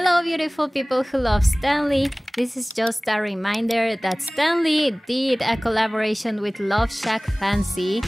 Hello beautiful people who love Stanley. This is just a reminder that Stanley did a collaboration with Love Shack Fancy.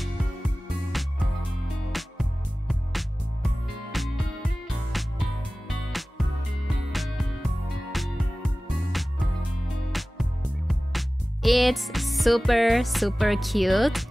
It's super super cute.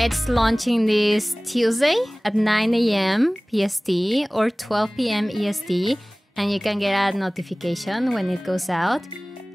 It's launching this Tuesday at 9 a.m. PST or 12 p.m. EST and you can get a notification when it goes out.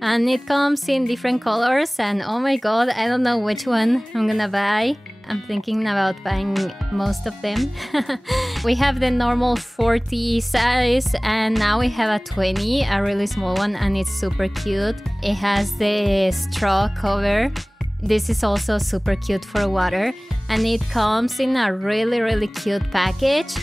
And it comes in different colors and oh my god, I don't know which one I'm gonna buy. I'm thinking about buying most of them. we have the normal 40 size and now we have a 20, a really small one and it's super cute. It has the straw cover. This is also super cute for water and it comes in a really really cute package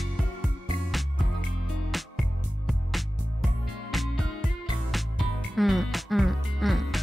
Mm, mm, mm.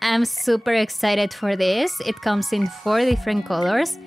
I'm super excited for this. It comes in four different colors.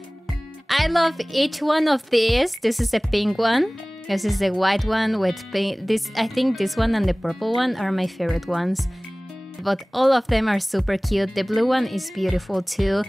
I love each one of these. This is the pink one. This is the white one with pink. This I think this one and the purple one are my favorite ones. But all of them are super cute. The blue one is beautiful too.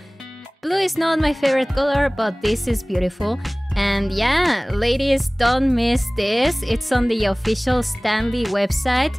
Blue is not my favorite color, but this is beautiful. And yeah, ladies, don't miss this. It's on the official Stanley website.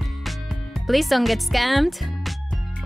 Please don't get scammed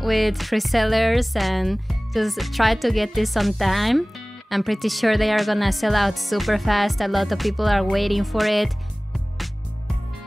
with resellers and just try to get this on time. I'm pretty sure they are gonna sell out super fast. A lot of people are waiting for it.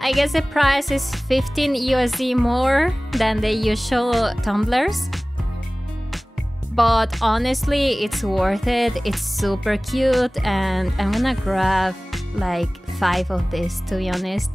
I guess the price is 15 USD more than the usual tumblers but honestly it's worth it. It's super cute and i'm gonna grab like five of these to be honest.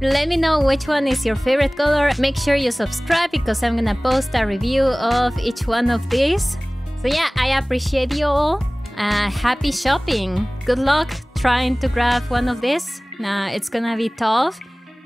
Let me know which one is your favorite color. Make sure you subscribe because i'm gonna post a review of each one of these. So yeah i appreciate you all uh, happy shopping. Good luck trying to grab one of these. Uh, it's gonna be tough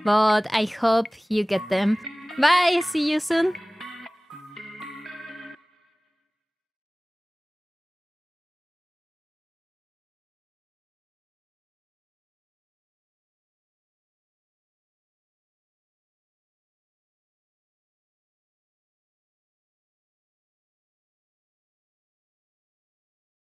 but i hope you get them. Bye see you soon